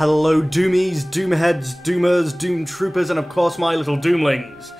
Hello Doomies, Doomheads, Doomers, Doom Troopers, and of course my little Doomlings.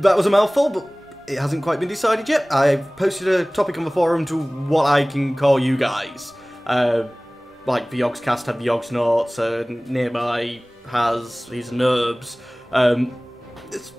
That was a mouthful, but it hasn't quite been decided yet. I've posted a topic on the forum to what I can call you guys. Uh, like the Yogscast had the Yognauts, uh, nearby has his Nerbs. Um, it's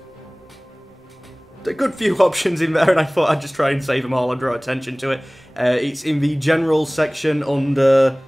a good few options in there, and I thought I'd just try and save them all and draw attention to it. Uh, it's in the general section under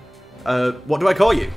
uh, what do I call you?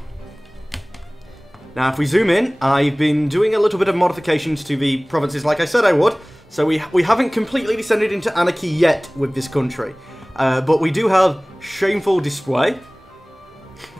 Now, if we zoom in, I've been doing a little bit of modifications to the provinces like I said I would. So we, we haven't completely descended into anarchy yet with this country. Uh, but we do have shameful display.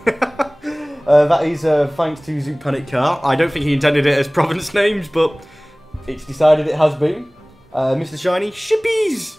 uh, that is uh, thanks to Zoo Panic Car. I don't think he intended it as province names, but it's decided it has been. Uh, Mr. Shiny, shippies!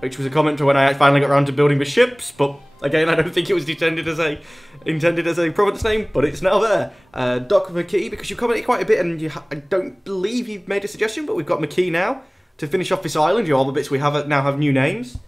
Which was a comment to when I finally got around to building the ships, but Again, I don't think it was intended as a intended as a province name, but it's now there. Uh, Doc McKee, because you commented quite a bit, and you I don't believe you've made a suggestion, but we've got McKee now to finish off this island. You all the bits we have now have new names.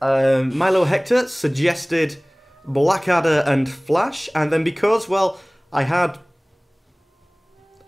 Um, Milo Hector suggested Blackadder and Flash, and then because well, I had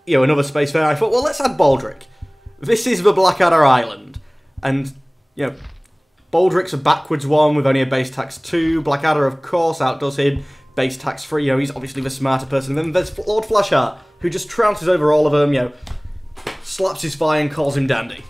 you know another space fair, I thought well let's add Baldric. This is the Blackadder Island, and you know Baldric's a backwards one with only a base tax 2. Blackadder, of course, outdoes him. Base tax 3, you know, he's obviously the smarter person. Then there's Lord Flashheart, who just trounces over all of them, you know, slaps his fire and calls him dandy.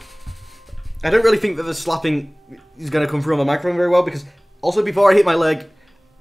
I don't really think that the slapping is going to come through on the microphone very well, because also before I hit my leg,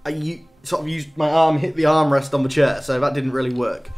I sort of used my arm, hit the armrest on the chair, so that didn't really work.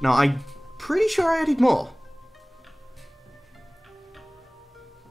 Now, I'm pretty sure I added more.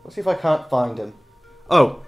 Let's see if I can't find him. Oh,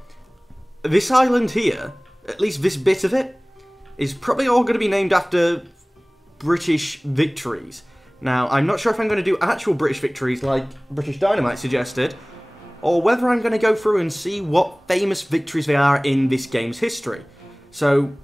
this island here, at least this bit of it, is probably all going to be named after British victories. Now, I'm not sure if I'm going to do actual British victories like British Dynamite suggested, or whether I'm going to go through and see what famous victories they are in this game's history. So,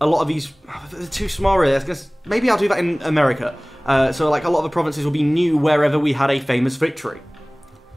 a lot of these, they're too small really, I guess maybe I'll do that in America. Uh, so, like, a lot of the provinces will be new wherever we had a famous victory.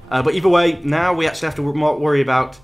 Uh, but either way, now we actually have to worry about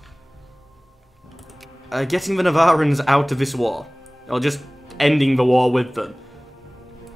uh, getting the Navarans out of this war. Or just ending the war with them.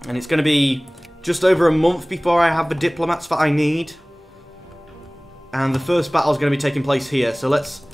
And it's going to be just over a month before I have the diplomats that I need. And the first battle is going to be taking place here. So let's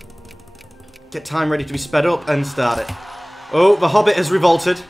get time ready to be sped up and start it. Oh, the Hobbit has revolted.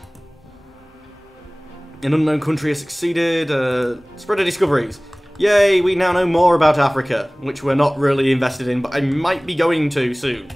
An unknown country has succeeded. Uh, spread of discoveries. Yay, we now know more about Africa, which we're not really invested in, but I might be going to soon.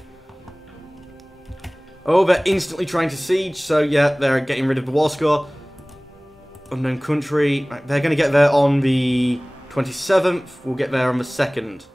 Oh, they're instantly trying to siege, so yeah, they're getting rid of the war score. Unknown country. Right, they're going to get there on the 27th. We'll get there on the 2nd.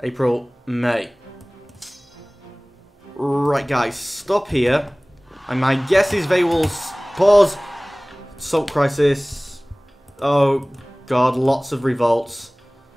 April, May. Right, guys, stop here. And my guess is they will pause. Salt crisis. Oh, God, lots of revolts.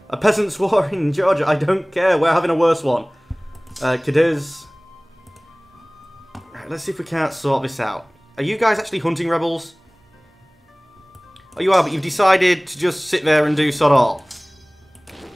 A peasants' war in Georgia. I don't care. We're having a worse one. Uh, Cadiz let's see if we can't sort this out. Are you guys actually hunting rebels? Oh, you are, but you've decided to just sit there and do sod all.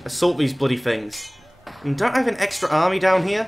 Assault these bloody things. And don't I have an extra army down here?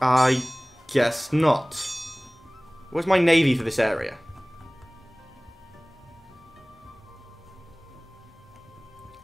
I guess not. Where's my navy for this area?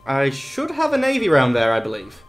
I should have a navy around there, I believe.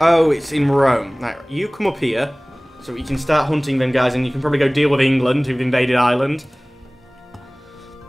Oh, it's in Rome. Right, you come up here, so we can start hunting them guys, and you can probably go deal with England, who've invaded Ireland.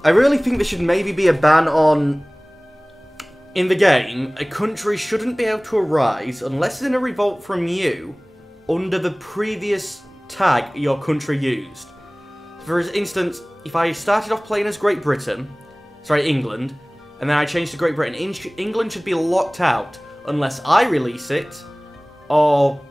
I really think there should maybe be a ban on... In the game, a country shouldn't be able to arise unless it's in a revolt from you under the previous tag your country used. For instance, if I started off playing as Great Britain, sorry, England, and then I changed to Great Britain, England should be locked out unless I release it or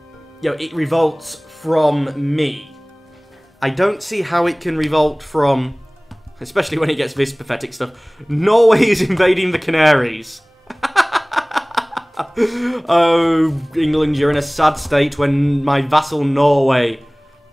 you know, it revolts from me. I don't see how it can revolt from, especially when it gets this pathetic stuff. Norway is invading the Canaries. oh, England, you're in a sad state when my vassal Norway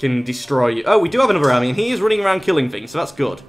can destroy you. Oh, we do have another army, and he is running around killing things, so that's good.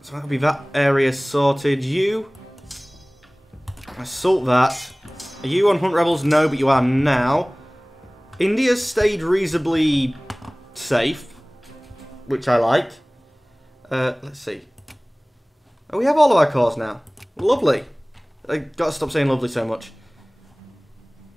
So that'll be that area sorted. You, assault that. Are you on Hunt Rebels? No, but you are now. India's stayed reasonably safe, which I like. Uh, let's see. Oh, we have all of our cores now. Lovely. I gotta stop saying lovely so much.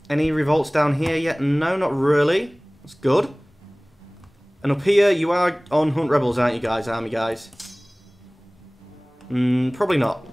Any revolts down here yet? No, not really. That's good. And up here, you are on Hunt Rebels, aren't you guys, army guys? Mm, probably not.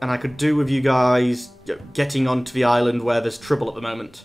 And I could do with you guys getting onto the island where there's trouble at the moment.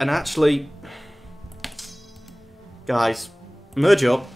And actually, guys, merge up.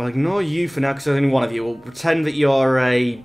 Well, ignore you for now because there's only one of you. We'll pretend that you're a...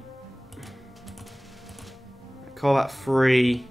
Call that free.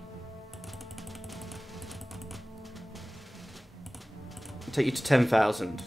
Take you to 10,000.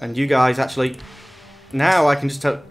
And you guys actually... Now I can just tell,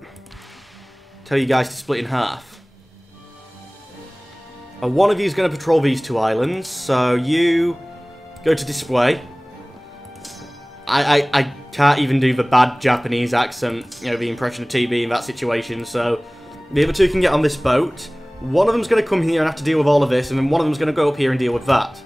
tell you guys to split in half. Uh, one of you is going to patrol these two islands, so you go to display. I, I, I can't even do the bad Japanese accent, you know, the impression of TB in that situation, so the other two can get on this boat. One of them's going to come here and have to deal with all of this, and then one of them's going to go up here and deal with that.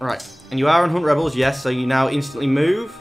Right, and you are on Hunt Rebels, yes, so you now instantly move.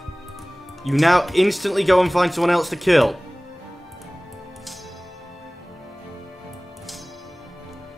You now instantly go and find someone else to kill.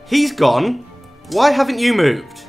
He's gone. Why haven't you moved?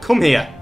Come here.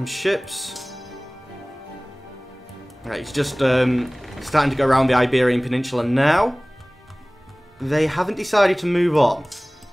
And ships. Right, it's just um, starting to go around the Iberian Peninsula now. They haven't decided to move on.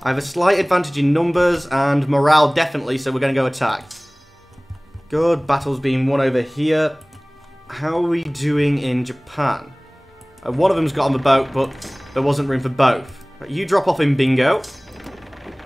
I have a slight advantage in numbers and morale definitely, so we're going to go attack. Good, battle's being won over here. How are we doing in Japan? Uh, one of them's got on the boat, but there wasn't room for both. Right, you drop off in Bingo.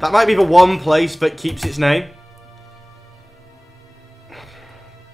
That might be the one place that keeps its name.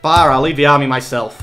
Bar, I'll leave the army myself.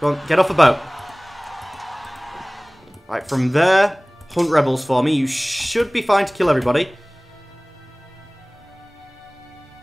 Go on, get off the boat. Right, from there, hunt rebels for me. You should be fine to kill everybody.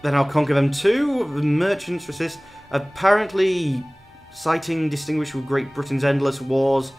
Then I'll conquer them too. The merchants resist. Apparently, citing distinguished with Great Britain's endless wars,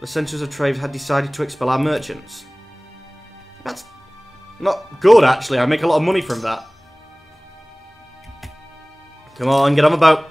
the centres of trade had decided to expel our merchants. That's not good, actually. I make a lot of money from that. Come on, get on boat.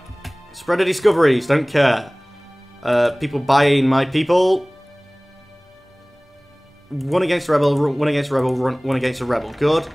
Spread the discoveries, don't care. Uh, people buying my people. One against rebel, one against rebel, one against a rebel. Good.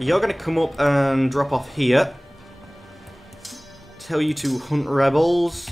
You're going to come up and drop off here. Tell you to hunt rebels.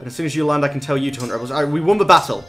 And as soon as you land, I can tell you to hunt rebels. We won the battle.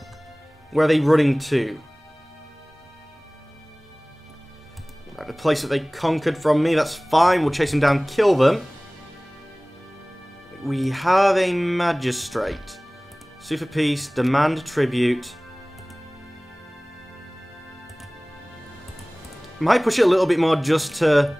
Where are they running to? Right, the place that they conquered from me, that's fine. We'll chase them down, kill them. We have a magistrate. Sue for peace, demand tribute. Might push it a little bit more just to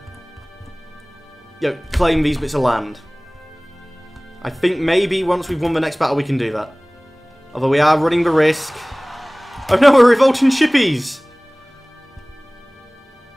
you know, claim these bits of land. I think maybe once we've won the next battle we can do that. Although we are running the risk. Oh no, we're revolting shippies!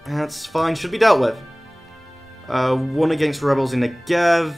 That's fine, should be dealt with. Uh, one against rebels in Negev.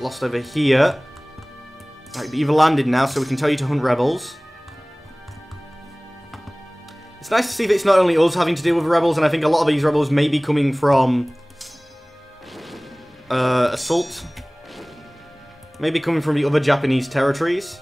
Lost over here. Right, but you've landed now, so we can tell you to hunt rebels. It's nice to see that it's not only us having to deal with rebels, and I think a lot of these rebels may be coming from uh, Assault. Maybe coming from the other Japanese territories.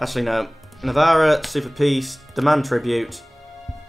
Actually, no. Navarra, Sue for Peace, Demand Tribute.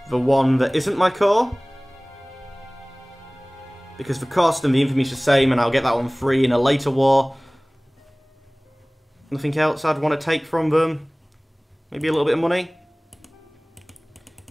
The one that isn't my core. Because the cost and the infamy is the same, and I'll get that one free in a later war. Nothing else I'd want to take from them. Maybe a little bit of money.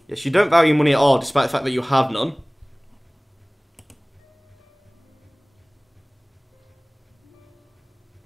Yes, you don't value money at all, despite the fact that you have none.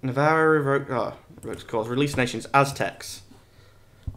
Navarra revoked, ah, oh, revokes cause. Release nations, Aztecs.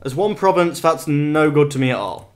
As one province, that's no good to me at all.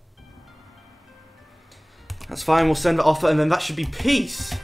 That's fine, we'll send the offer, and then that should be peace.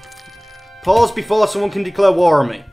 Pause before someone can declare war on me.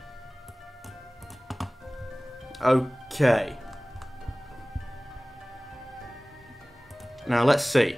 Okay. Now, let's see.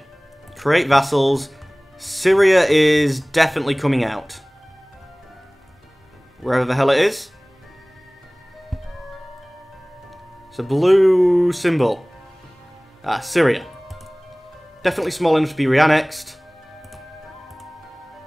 Create vassals. Syria is definitely coming out. Wherever the hell it is. It's a blue symbol. Ah, Syria. Definitely small enough to be re-annexed.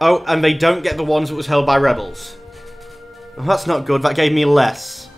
Oh, and they don't get the ones that was held by rebels. Well, that's not good. That gave me less.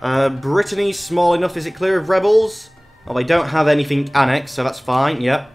Uh, Brittany, small enough. Is it clear of rebels? Oh, they don't have anything annexed, so that's fine. Yep.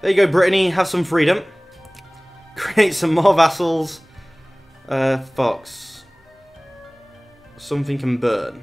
There you go, Brittany. Have some freedom. Create some more vassals. Uh, Fox. Something can burn.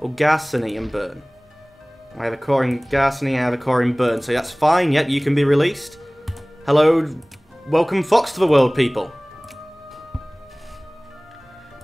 Or gas Gascony and burn. I have a core in Gascony, I have a core in burn, so that's fine. Yep, you can be released. Hello, welcome Fox to the world, people.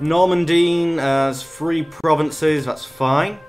Normandine has three provinces, that's fine.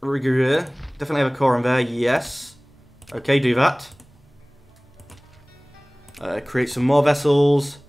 Rigoueux, definitely have a core in there, yes. Okay, do that. Uh, create some more vassals.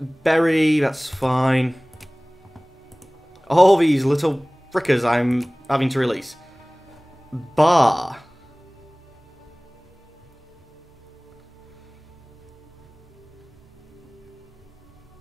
Berry, that's fine. All these little frickers I'm having to release. Bar.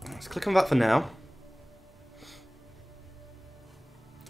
Let's click on that for now.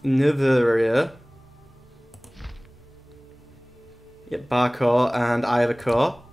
Niveria. Yep, bar core, and I have a core.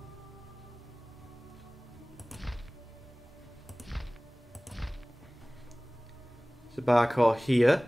So bar core here.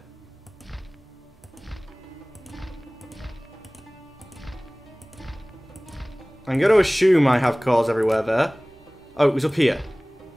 I'm going to assume I have cores everywhere there. Oh, it was up here.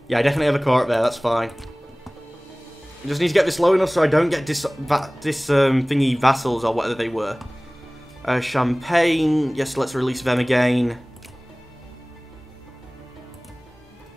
Yeah, I definitely have a core up there, that's fine. I just need to get this low enough so I don't get dis, this um, thingy vassals or whatever they were. Uh, Champagne, yes, let's release them again.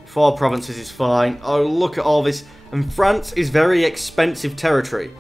Four provinces is fine. Oh, look at all this. And France is very expensive territory.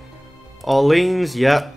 Orleans, yep.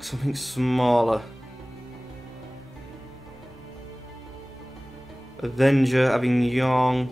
Something smaller. Avenger, Avignon.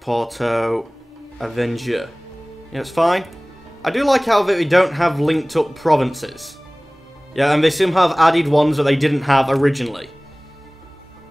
Porto, Avenger. Yeah, it's fine. I do like how that we don't have linked up provinces. Yeah, and they somehow have added ones that they didn't have originally.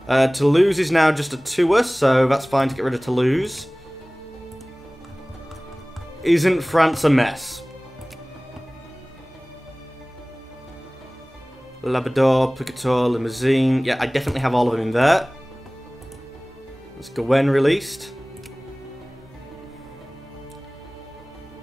Uh, Toulouse is now just a tour, so that's fine to get rid of Toulouse. Isn't France a mess? Labrador, Picator, Limousine. Yeah, I definitely have all of them in there. Let's go when released.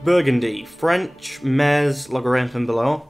Burgundy, French, Mez, Metz, Logarentham below.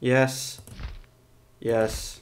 Yes. Yes.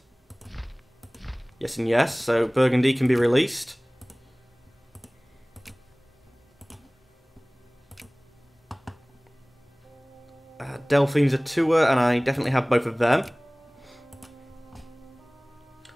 Yes and yes, so Burgundy can be released. Uh, Delphine's a tour, and I definitely have both of them.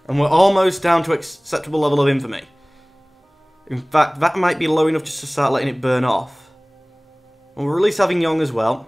And we're almost down to acceptable level of infamy. In fact, that might be low enough just to start letting it burn off. And we'll release Avignon as well.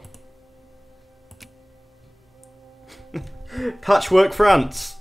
Patchwork France.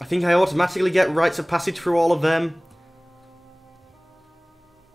I think I automatically get rites of passage through all of them.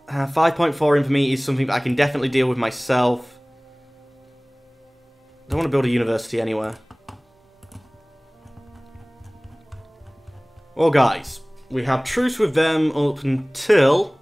Uh, 5.4 me is something that I can definitely deal with myself. I don't want to build a university anywhere. Well, guys, we have truce with them up until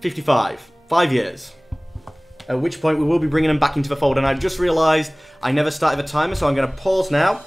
55. Five years. At which point we will be bringing them back into the fold. And I just realised I never started the timer, so I'm going to pause now.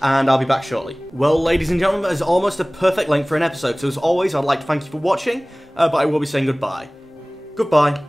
And I'll be back shortly. Well, ladies and gentlemen, that is almost a perfect length for an episode. So as always, I'd like to thank you for watching. Uh, but I will be saying goodbye. Goodbye.